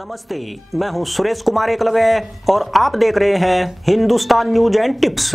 नमस्ते, मैं हूँ सुरेश कुमार एकलव्य और आप देख रहे हैं हिंदुस्तान न्यूज़ एंड टिप्स।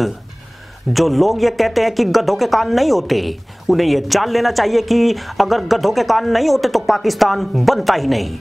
जो लोग ये कहते हैं कि गधों के कान नहीं होते, उन्हें यह जान लेना चाहिए कि अगर गधों के कान नहीं होते तो पाकिस्तान बनता ही नहीं।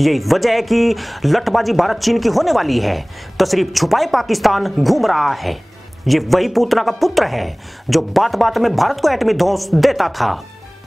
यही वजह है कि लठबाजी भारत चीन की होने वाली है तशरीफ़ छुपाए पाकिस्तान घूम रहा है। ये वही पूतना का पुत्र है, जो बात बात में भारत को एटमी ध्वंस देता था।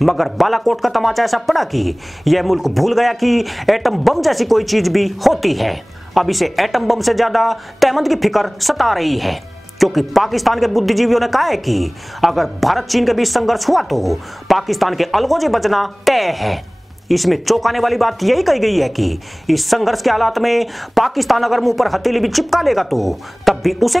मगर बालाकोट का तमाचा ऐसा पड़ा कि यह मुल्क भूल गया कि एटम बम जैसी कोई चीज़ भी होती है। अब इसे एटम बम से ज़्यादा तहमद की फ़िक्र सता रही है, क्योंकि पाकिस्तान के बुद्धिजीवियों ने कहा है कि अगर भारत चीन के बीच संघर्ष हुआ तो पाकिस्तान के अलगोजे बचना तय है। इसमें चौंकाने वाली बात यही कही गई है कि इस संघर्ष के हालात में पाकिस्तान अगर मुँह पर हथेली भी चिपका लेगा तो तब भी उसे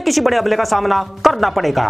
किसी बड़े हमले का सामना करना पड़ेगा।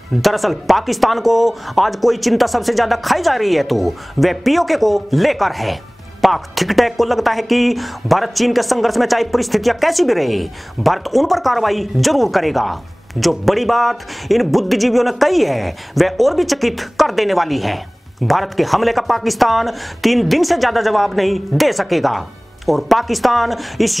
दरअसल पाकिस्तान को आज कोई चिंता सबसे ज़्यादा खाई जा रही है तो वह पीओके को लेकर है। पाक थिकटैक को लगता है कि भारत चीन के संघर्ष में चाहे परिस्थितियाँ कैसी भी रहे, भारत उन पर कार्रवाई ज़रूर करेगा। जो बड़ी बात इन बुद्धिजीवियों ने कही है वह और भी चकित कर देने वाली है। भारत के हमले का पाकिस्तान तीन दिन से ज़्यादा जवाब नहीं दे सकेगा और पाकिस्तान इस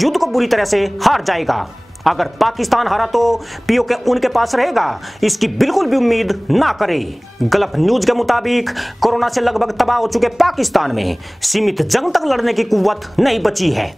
युद्ध को बुरी तरह से हार जाएगा। अगर पाकिस्तान हारा तो पीओके उनके पास रहेगा। इसकी बिल्कुल भी उम्मीद ना करे। गलत न्यूज़ के मुताबिक, कोरोना से लगभग तबाह हो चुके पाकिस्तान में सीमित जंग तक लड़ने की कुवत नहीं बची है।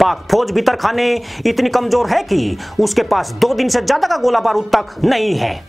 पाक फौज भीतर खाने इतनी कमज़ोर है कि उसके पास दो दिन से ज़्यादा का गोला बारूद तक नहीं है।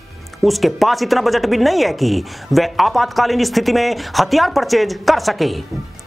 उसके पास इतना बजट भी नहीं है कि वह आपातकालीन स्थिति में हथियार परचेज कर सके।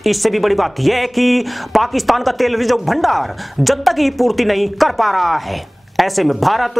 इससे भी बड़ी बात यह है कि पाकिस्तान का तेल रिज़र्व भंडार जनता की पूर्ति नहीं कर पा रहा है। ऐसे में भारत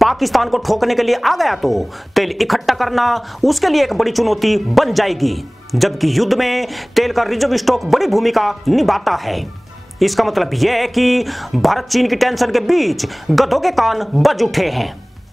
पाकिस्तान को ठोकने के लिए आ गया तो तेल इकट्ठा करना उसके लिए एक बड़ी चुनौती बन जाएगी, जबकि युद्ध में तेल का रिज़र्व स्टॉक बड़ी भूमिका निभाता है। इसका मतलब यह है कि भारत चीन की टेंशन के बीच गधों के कान बज उठे हैं।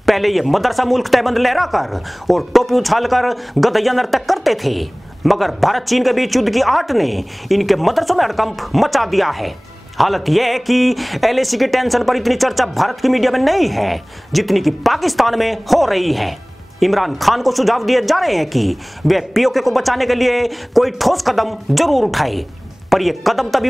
पहले ये मदरसा मुल्क तयबंद लहराकर और टोपी उछालकर गधैया नर्तक करते थे मगर भारत चीन के बीच युद्ध की आठ ने इनके मदरसों में हड़कंप मचा दिया है। हालत यह है कि एलएसी की टेंशन पर इतनी चर्चा भारत की मीडिया में नहीं है, जितनी कि पाकिस्तान में हो रही है। इमरान खान को सुझाव दिए जा रहे हैं कि वे पीओके को बचाने के लिए कोई ठोस कदम ज़रूर उठाए, पर यह कदम तभी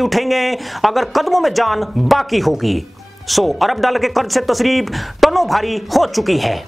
उठेंगे अगर कदमों में जान बाकी होगी। सो अरब डॉलर के कर्ज से तशरीफ़ टनों भारी हो चुकी है।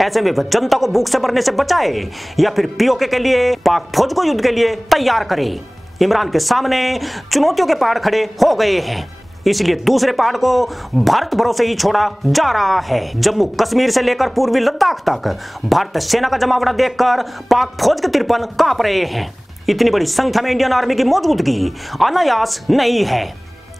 ऐसे में वह जनता को भूख से मरने से बचाए या फिर पीओके के लिए, पाक फौज को युद्ध के लिए तैयार करे। इमरान के सामने चुनौतियों के पहाड़ खड़े हो गए हैं। इसलिए दूसरे पहाड़ को भारत भरोसे ही छोड़ा जा रहा है। जम्मू कश्मीर से लेकर पूर्वी लद्दाख तक भारतीय सेना का जमावड़ा देखकर पाक फौज के तिरपन काँप रहे हैं। इतनी बड़ी संख्या में इंडियन आर्मी की मौजूदगी अनायास नहीं है।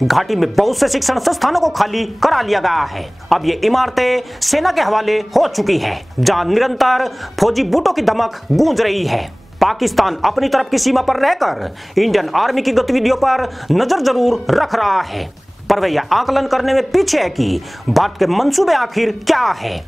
घाटी में बहुत से शिक्षण संस्थानों को खाली करा लिया गया है। अब ये इमारतें सेना के हवाले हो चुकी है, जहाँ निरंतर फौजी बूटों की धमक गूंज रही है। पाकिस्तान अपनी तरफ़ की सीमा पर रहकर इंडियन आर्मी की गतिविधियों पर नज़र ज़रूर रख रहा है। पर वह यह आकलन करने में पीछे है कि भारत के मंसूबे आखिर क्या है।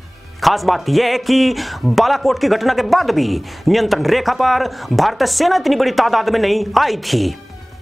खास बात यह है कि बालाकोट की घटना के बाद भी नियंत्रण रेखा पर भारतीय सेना इतनी बड़ी तादाद में नहीं आई थी।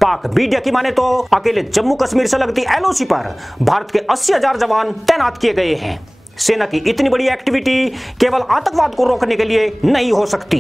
पाक मीडिया की माने तो अकेले जम्मू कश्मीर से लगती एलओसी पर भारत के अस्सी हज़ार जवान तैनात किए गए हैं। सेना की इतनी बड़ी एक्टिविटी केवल आतंकवाद को रोकने के लिए नहीं हो सकती।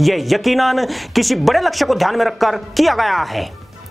यह यकीनन किसी बड़े लक्ष्य को ध्यान में रखकर किया गया है।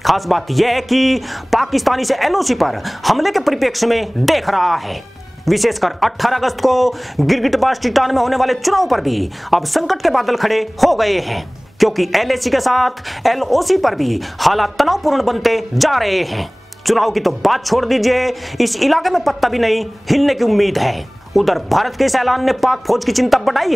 खास बात यह है कि पाकिस्तान इसे एलओसी पर हमले के परिप्रेक्ष्य में देख रहा है। विशेषकर 18 अगस्त को गिरगिट बास्टिटान में होने वाले चुनाव पर भी अब संकट के बादल खड़े हो गए हैं। क्योंकि एलएसी के साथ एलओसी पर भी हालात तनावपूर्ण बनते जा रहे हैं। चुनाव की तो बात छोड़ दीजिए, इस इलाके में पत्ता भी नहीं, हिलने की उम्मीद है। उधर भारत के इस ऐलान ने पाक फौज की चिंता बढ़ाई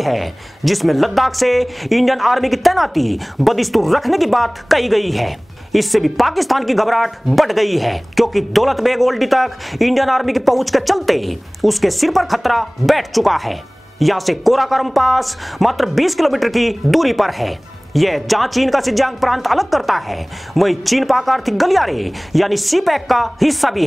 है, जिसमें लद्दाख से इंडियन आर्मी की तैनाती बदिस्तूर रखने की बात कही गई है। इससे भी पाकिस्तान की घबराहट बढ़ गई है, क्योंकि दौलत बेग ओल्डी तक इंडियन आर्मी की पहुँच के चलते उसके सिर पर खतरा बैठ चुका है। यहाँ से कोराकरम पास मात्र 20 किलोमीटर की दूरी पर है। यह जहाँ चीन का सिज्जांग प्रांत अलग करता है। वहीं चीन पाक आर्थिक गलियारे, यानी सी का हिस्सा भी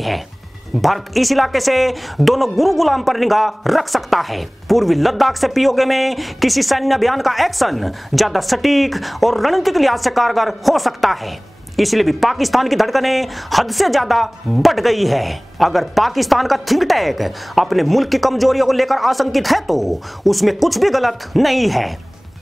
है। भारत इस इलाके से दोनों गुरु गुलाम पर निगाह रख सकता है। पूर्वी लद्दाख से पीओगे में किसी सैन्य अभियान का एक्शन ज़्यादा सटीक और रणनीतिक लिहाज से कारगर हो सकता है। इसलिए भी पाकिस्तान की धड़कनें हद से ज़्यादा बढ़ गई है। अगर पाकिस्तान का थिंक टैंक अपने मुल्क की कमजोरियों को लेकर आशंकित है तो उसमें कुछ भी गलत नहीं है।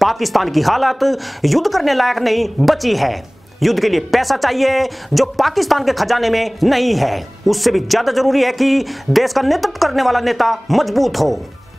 पाकिस्तान की हालत युद्ध करने लायक नहीं, बची है। युद्ध के लिए पैसा चाहिए जो पाकिस्तान के खजाने में नहीं है। उससे भी ज़्यादा ज़रूरी है कि देश का नेतृत्व करने वाला नेता मज़बूत हो।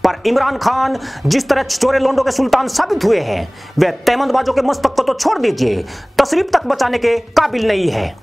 पर इमरान खान जिस तरह चोरे लोंडो के सुल्तान साबित हुए हैं, वह तहमदबाजों के मस्तक को तो छोड़ दीजिए, तशरीफ़ तक बचाने के काबिल नहीं है।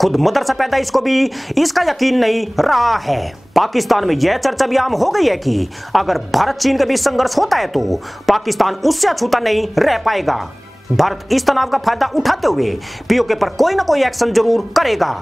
खुद मदरसा पैदाइश को भी इसका यकीन नहीं, रहा है। पाकिस्तान में यह चर्चा भी आम हो गई है कि अगर भारत चीन के बीच संघर्ष होता है तो पाकिस्तान उससे अछूता नहीं रह पाएगा। भारत इस तनाव का फ़ायदा उठाते हुए पीओके पर कोई ना कोई एक्शन ज़रूर करेगा।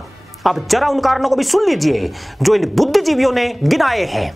अब जरा उन कारणों को भी सुन लीजिए जो इन बुद्धिजीवियों ने गिनाए हैं।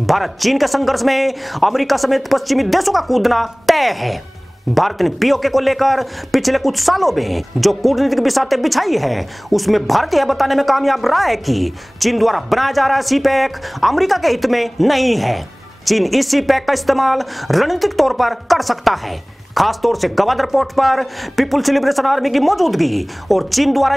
भारत चीन के संघर्ष में अमेरिका समेत पश्चिमी देशों का कूदना तय है। भारत ने पीओके को लेकर पिछले कुछ सालों में जो कूटनीतिक बिसाते बिछाई है, उसमें भारत यह बताने में कामयाब रहा है कि चीन द्वारा बनाया जा रहा सीपैक अमेरिका के हित में नहीं है। चीन इस सीपैक का इस्तेमाल रणनीतिक तौर पर कर सकता है। खासतौर से गवादर पोर्ट पर, पीपुल्स लिबरेशन आर्मी की मौजूदगी और चीन द्वारा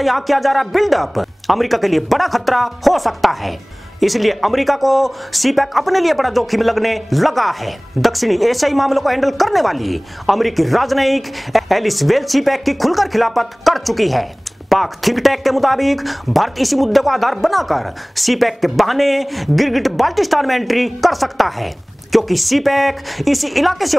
यहाँ किया जा रहा बिल्डअप अमेरिका के लिए बड़ा खतरा हो सकता है। इसलिए अमेरिका को सीपैक अपने लिए बड़ा जोखिम लगने लगा है। दक्षिणी एशियाई मामलों को हैंडल करने वाली अमेरिकी राजनयिक एलिस वेल सीपैक की खुलकर खिलाफत कर चुकी है। पाक थिंक टैंक के मुताबिक, भारत इसी मुद्दे को आधार बनाकर सीपैक के बहाने गिरगिट बाल्टिस्तान में एंट्री कर सकता है, क्योंकि सीपैक इसी इलाके से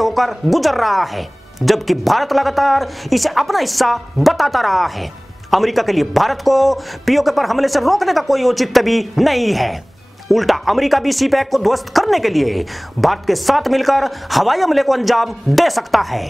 होकर गुजर रहा है, जबकि भारत लगातार इसे अपना हिस्सा बताता रहा है। अमेरिका के लिए भारत को पीओके पर हमले से रोकने का कोई औचित्य भी नहीं है। उल्टा अमेरिका भी सीपैक को ध्वस्त करने के लिए भारत के साथ मिलकर हवाई हमले को अंजाम दे सकता है।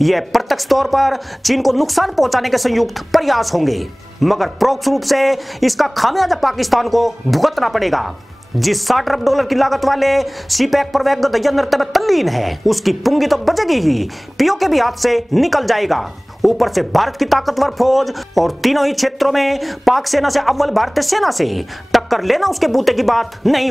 यह प्रत्यक्ष तौर पर चीन को नुकसान पहुँचाने के संयुक्त प्रयास होंगे, मगर प्रोक्ष रूप से इसका खामियाजा पाकिस्तान को भुगतना पड़ेगा। जिस साठ अरब डॉलर की लागत वाले सीपैक पर वह नृत्य में तल्लीन है, उसकी पुंगी तो बचेगी ही पीओ के भी हाथ से निकल जाएगा। ऊपर से भारत की ताकतवर फौज और तीनों ही क्षेत्रों में पाक सेना से अव्वल भारतीय सेना से टक्कर लेना उसके बूते की बात नहीं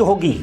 होगी।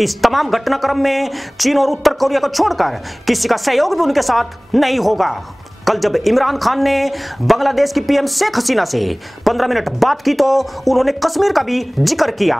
इस तमाम घटनाक्रम में चीन और उत्तर कोरिया को छोड़कर किसी का सहयोग भी उनके साथ नहीं होगा। कल जब इमरान खान ने बांग्लादेश की पीएम शेख हसीना से 15 मिनट बात की तो उन्होंने कश्मीर का भी ज़िक्र किया।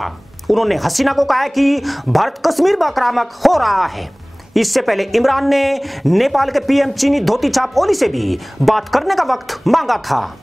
उन्होंने हसीना को कहा कि भारत कश्मीर में आक्रामक हो रहा है। इससे पहले इमरान ने नेपाल के पीएम चीनी धोती छाप ओली से भी बात करने का वक्त मांगा था।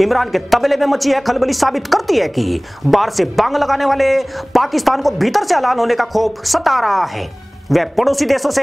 इमरान के तबले में मची है खलबली साबित करती है कि बाहर से बांग लगाने वाले पाकिस्तान को भीतर से ऐलान होने का खौफ सता रहा है। वह पड़ोसी देशों से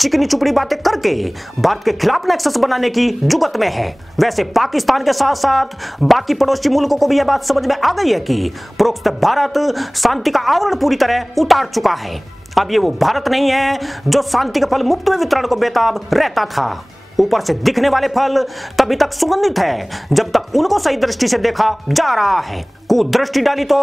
चिकनी चुपड़ी बातें करके भारत के खिलाफ नेक्सस बनाने की जुगत में है। वैसे पाकिस्तान के साथ साथ बाकी पड़ोसी मुल्कों को भी यह बात समझ में आ गई है कि प्रोक्त भारत शांति का आवरण पूरी तरह उतार चुका है। अब ये वो भारत नहीं है जो शांति के फल मुफ़्त में वितरण को बेताब रहता था। ऊपर से दिखने वाले फल तभी तक सुगंधित है, जब तक उनको सही दृष्टि से देखा जा रहा है। कुदृष्टि डाली तो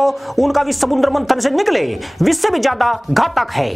उनका भी समुद्र मंथन से निकले, विश्व भी ज़्यादा घातक है।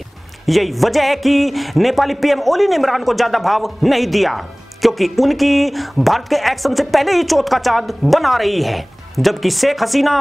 यही वजह है कि नेपाली पीएम ओली ने इमरान को ज़्यादा भाव नहीं दिया, क्योंकि उनकी भारत के एक्शन से पहले ही चौथ का चाँद बना रही है। जबकि शेख हसीना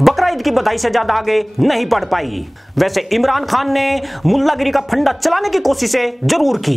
बकरा की बधाई से ज़्यादा आगे नहीं बढ़ पाई। वैसे इमरान खान ने मुल्लागिरी का फंडा चलाने की कोशिशें ज़रूर की,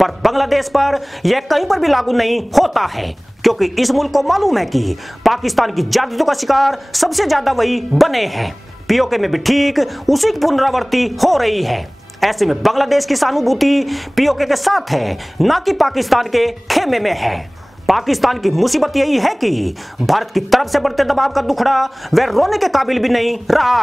पर बांग्लादेश पर यह कहीं पर भी लागू नहीं होता है, क्योंकि इस मुल्क को मालूम है कि पाकिस्तान की जादू का शिकार सबसे ज़्यादा वही बने हैं। पीओके में भी ठीक उसी की पुनरावृत्ति हो रही है। ऐसे में बांग्लादेश की सहानुभूति पीओके के साथ है, ना कि पाकिस्तान के खेमे में है। पाकिस्तान की मुसीबत यही है कि भारत की तरफ़ से बढ़ते दबाव का दुखड़ा वह रोने के काबिल भी नहीं रहा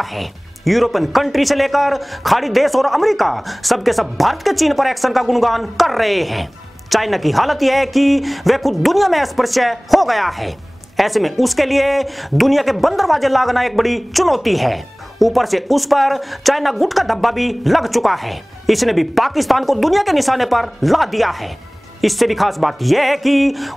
है। यूरोपियन कंट्री से लेकर खाड़ी देश और अमेरिका सबके सब भारत के चीन पर एक्शन का गुणगान कर रहे हैं। चाइना की हालत यह है कि वह खुद दुनिया में स्पर्श हो गया है। ऐसे में उसके लिए दुनिया के बंदरवाजे लागना एक बड़ी चुनौती है। ऊपर से उस पर चाइना गुट का धब्बा भी लग चुका है। इसने भी पाकिस्तान को दुनिया के निशाने पर ला दिया है। इससे भी खास बात यह है कि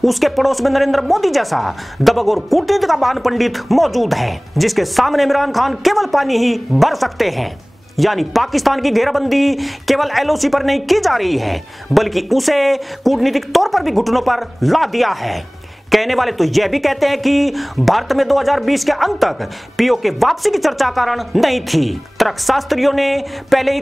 उसके पड़ोस में नरेंद्र मोदी जैसा दबग और कूटनीति का बान पंडित मौजूद है, जिसके सामने इमरान खान केवल पानी ही भर सकते हैं। यानी पाकिस्तान की घेराबंदी केवल एलओसी पर नहीं की जा रही है, बल्कि उसे कूटनीतिक तौर पर भी घुटनों पर ला दिया है। कहने वाले तो यह भी कहते हैं कि भारत में 2020 के अंत तक पीओ के वापसी की चर्चा कारण नहीं थी। तर्क शास्त्रियों ने पहले ही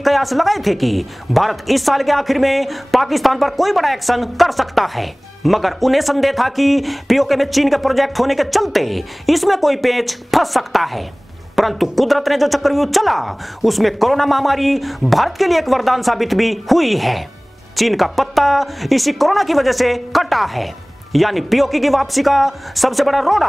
कयास लगाए थे कि भारत इस साल के आखिर में पाकिस्तान पर कोई बड़ा एक्शन कर सकता है। मगर उन्हें संदेह था कि पीओके में चीन के प्रोजेक्ट होने के चलते इसमें कोई पेच फंस सकता है। परंतु कुदरत ने जो चक्रव्यूह चला, उसमें कोरोना महामारी भारत के लिए एक वरदान साबित भी हुई है। चीन का पत्ता इसी कोरोना की वजह से कटा है। यानी पीओकी की वापसी का सबसे बड़ा रोड़ा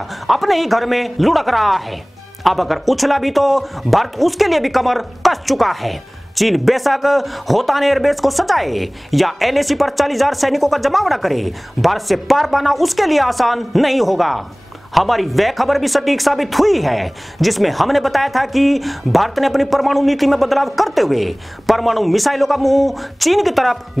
अपने ही घर में लुढ़क रहा है। अब अगर उछला भी तो भारत उसके लिए भी कमर कस चुका है। चीन बेशक होतान एयरबेस को सजाए या एलएसी पर चालीस हज़ार सैनिकों का जमावड़ा करे, भारत से पार पाना उसके लिए आसान नहीं होगा। हमारी वह खबर भी सटीक साबित हुई है, जिसमें हमने बताया था कि भारत ने अपनी परमाणु नीति में बदलाव करते हुए परमाणु मिसाइलों का मुँह चीन की तरफ़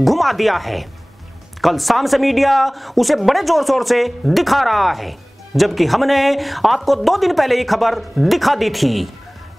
घुमा दिया है। कल शाम से मीडिया उसे बड़े ज़ोर शोर से दिखा रहा है, जबकि हमने आपको दो दिन पहले ही खबर दिखा दी थी।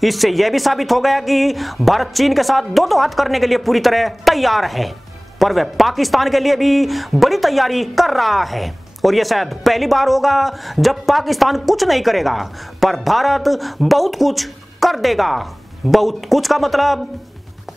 इससे यह भी साबित हो गया कि भारत चीन के साथ दो दो हाथ करने के लिए पूरी तरह तैयार है, पर वह पाकिस्तान के लिए भी बड़ी तैयारी कर रहा है। और यह शायद पहली बार होगा जब पाकिस्तान कुछ नहीं करेगा, पर भारत बहुत कुछ कर देगा। बहुत कुछ का मतलब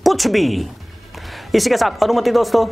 कुछ भी। इसी के साथ अनुमति दोस्तों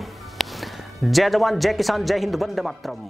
जय जवान जय किसान जय हिंद वंदे मातरम।